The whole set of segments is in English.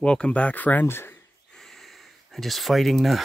welcome back friends. I'm just fighting the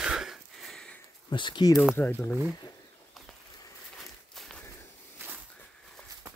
mosquitoes, I believe.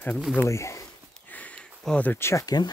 Haven't really bothered checking.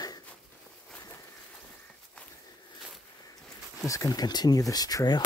Just gonna continue this trail.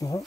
Well,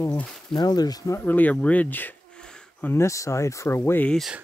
So now there's not really a ridge on this side for a ways.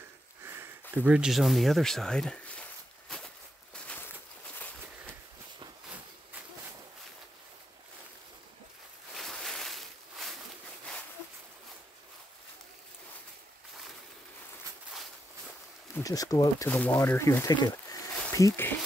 The ridge is on the other side. We'll just go out to the water here and take a peek.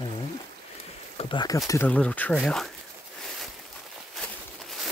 Alright, go back up to the little trail.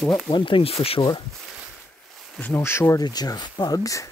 Well, one thing's for sure, there's no shortage of bugs.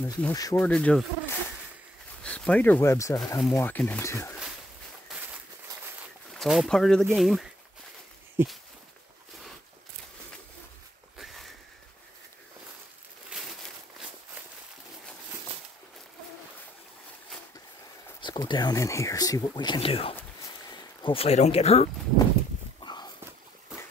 There's no shortage of spider webs that I'm walking into. It's all part of the game. Go down in here, see what we can do. Hopefully I don't get hurt.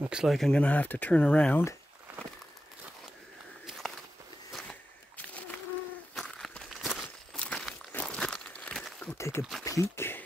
Looks like I'm going to have to turn around. Take a peek.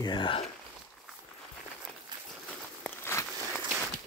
Yeah.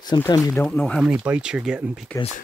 Sometimes you don't know how many bites you're getting because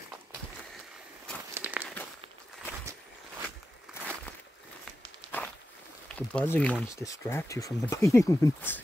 the buzzing ones distract you from the biting ones.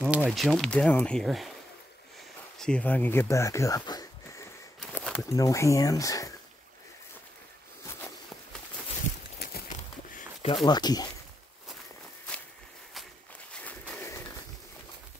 Oh, I jumped down here. See if I can get back up with no hands. Got lucky.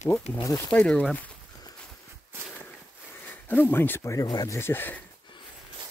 Oh, another spider web. I don't mind spider webs. It's just,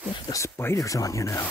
what are the spiders on you now?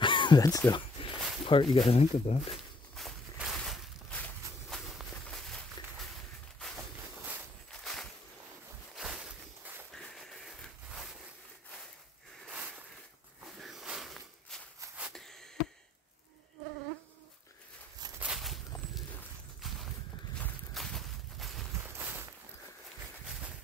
That's the part you gotta think about.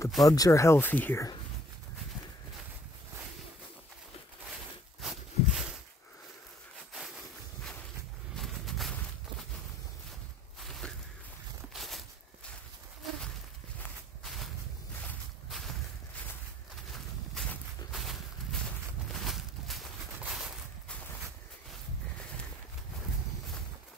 The bugs are healthy here.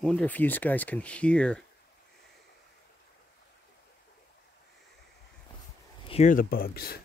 Wonder if you guys can hear hear the bugs.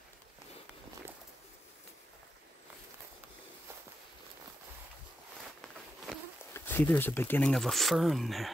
See, there's a beginning of a fern there.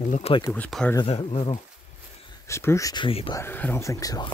It looked like it was part of that little spruce tree, but I don't think so.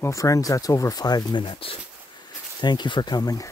Well, friends, that's over five minutes. Thank you for coming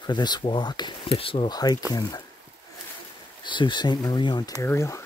for this walk, this little hike in Sault Ste. Marie, Ontario.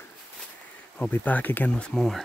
I'll be back again with more.